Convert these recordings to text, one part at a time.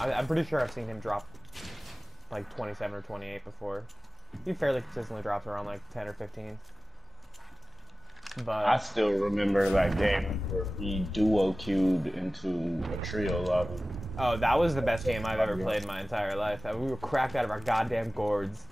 I, I'm pretty sure I've seen him drop like 27 or 28 before. He fairly consistently drops around like 10 or 15. But I still remember that game where he duo queued into a trio level. oh, that was the best game I've ever played in my entire life. We were cracked out of our goddamn gourds.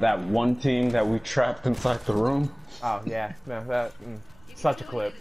That one team that we trapped inside the room. Oh yeah, no, that mm, such a clip.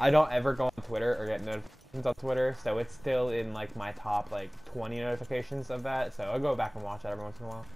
I don't ever go on Twitter or get notifications on Twitter, so it's still in like my top like 20 notifications of that. So I'll go back and watch that every once in a while.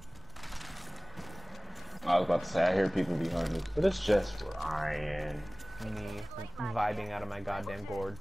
I was about to say, I hear people behind us, but it's just Ryan. Me vibing out of my goddamn gourd.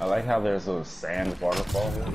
I like how there's a sand waterfall here.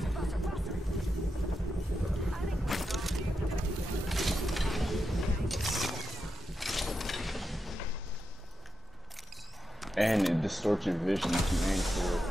And it distorts your vision if you aim for it.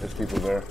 There's people there.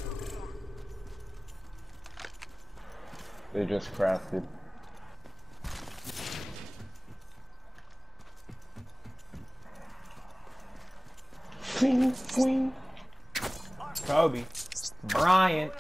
They just crafted. Fling, fling. Kobe, Bryant.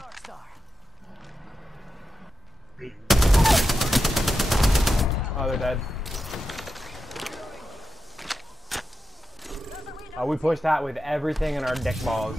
Oh, they're dead. Oh, we pushed that with everything in our dick balls.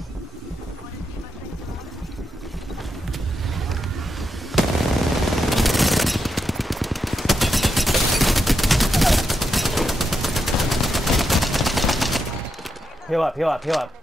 Heal up, heal up, heal up.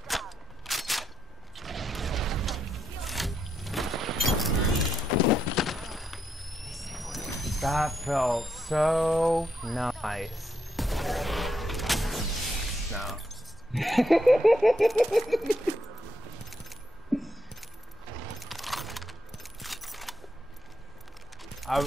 That felt so nice. I,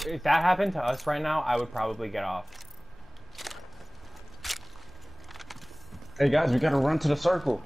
if that happened to us right now, I would probably get off. Hey guys, we gotta run to the circle.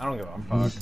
I don't give a fuck.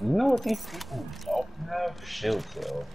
You know what these people don't have? Shield cell.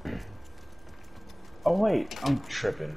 oh wait, I'm tripping.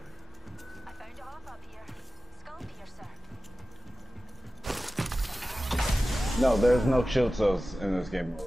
No, there's no shield cells in this game mode.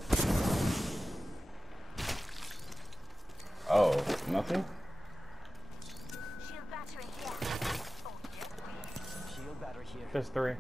Oh, nothing? Shield battery here. Oh, yeah. Shield battery here. There's three.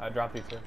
I dropped these two.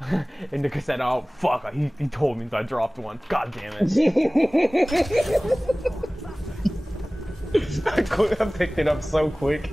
Indica said, oh fuck, he, he told me so I dropped one. God damn it. I cou- I picked it up so quick.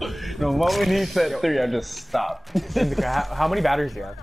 The moment he said three, I just stopped. Indica, how, how many batteries do you have?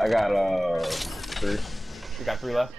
I got uh three. You got three left?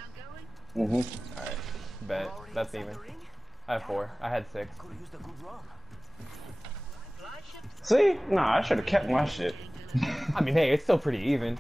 Mm-hmm. Alright, bet. That's even. I have four. I had six. Could have used a good run. See? Nah, I should have kept my shit. I mean, hey, it's still pretty even.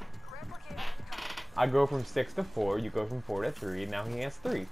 I go from six to four, you go from four to three, now he has three.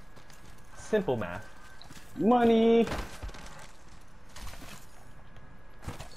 Simple math. Money.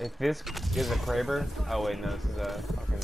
If this is a Kraber, oh wait, no, this is a fucking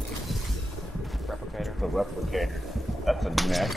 replicator. The replicator. That's a neck.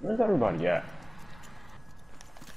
Where's everybody at?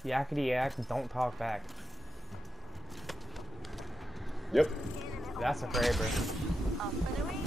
Yakety yak, don't talk back. Yep. That's a Kraber. Up and away.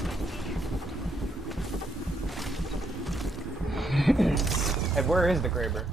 Hey, where is the Kraber?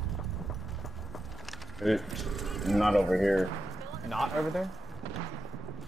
It's not over here. Not over there?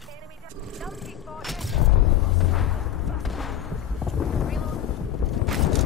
Enemies are dumpy spotted. Reload.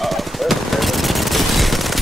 Uh, where's the Kraber?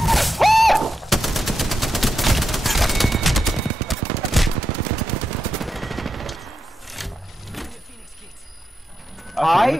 I-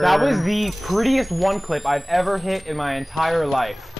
That was the prettiest one clip I've ever hit in my entire life.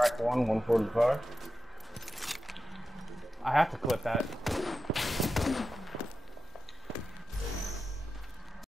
crack one, 145. I have to clip that.